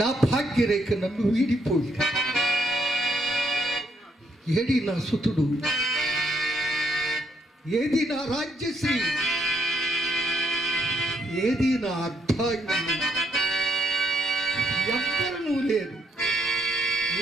నా భాగ్యరేఖ నన్ను వీడిపోయి ఏడి నా సుతుడు? ఏది నా రాజ్యశ్రీ? ఏది నా అర్ధాంగి? ఎవ్వరూ లేదు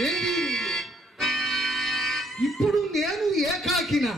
ఏది లేదు. ఇప్పుడు నేను ఏకాకిన.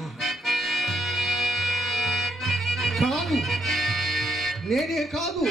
కాదు నేనే కాదు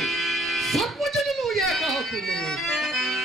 సర్వజనులు ఏకాకులు.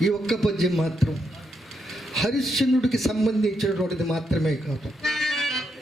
ఈ ఒక్క పద్యం మాత్రం హరిశ్చంద్రుడికి సంబంధించినటువంటిది మాత్రమే కాదు.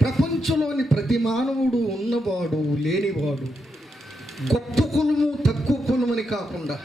ప్రపంచంలోని ప్రతి మానవుడు ఉన్నవాడు లేనివాడు గొప్ప కులము తక్కువ కులమని కాకుండా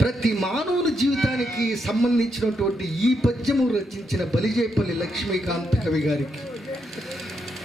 ప్రతి మానవుని జీవితానికి సంబంధించినటువంటి ఈ పద్యము రచించిన బలిజేపల్లి లక్ష్మీకాంత్ కవి గారికి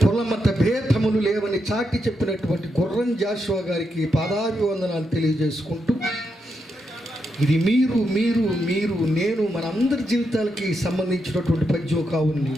కులమత భేదములు లేవని చాటి చెప్పినటువంటి గుర్రం జాషువా గారికి పాదాభివందనాలు తెలియజేసుకుంటూ ఇది మీరు మీరు మీరు నేను మనందరి జీవితాలకి సంబంధించినటువంటి పద్యం కావుని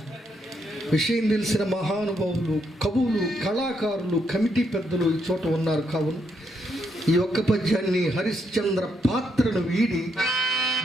విషయం తెలిసిన మహానుభావులు కవులు కళాకారులు కమిటీ పెద్దలు ఈ చోట ఉన్నారు కావును ఈ ఒక్క పద్యాన్ని హరిశ్చంద్ర పాత్రను వీడి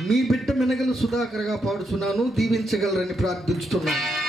మీ బిడ్డ మెనగలు సుధాకర్గా పాడుతున్నాను దీవించగలరని ప్రార్థించుతున్నాను.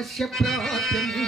యవశ్య ప్రాప్యము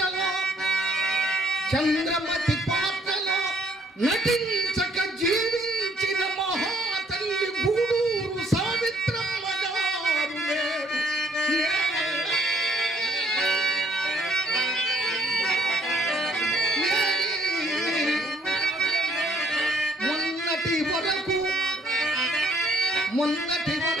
ಮುಂದಟಿ ಬರ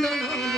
Yeah.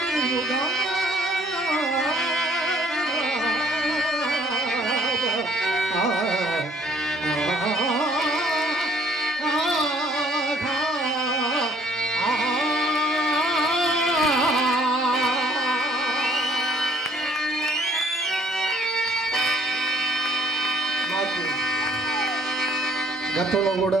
గతంలో కూడా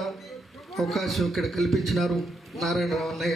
అవకాశం ఇక్కడ కల్పించినారు నారాయణరావు అన్నయ్య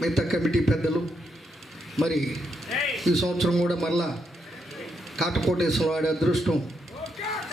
మిగతా కమిటీ పెద్దలు. మరి ఈ సంవత్సరం కూడా మళ్ళా కాటకోటేశ్వర వాడి అదృష్టం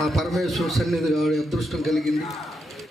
ఆ పరమేశ్వర సన్నిధి వాడి అదృష్టం కలిగింది.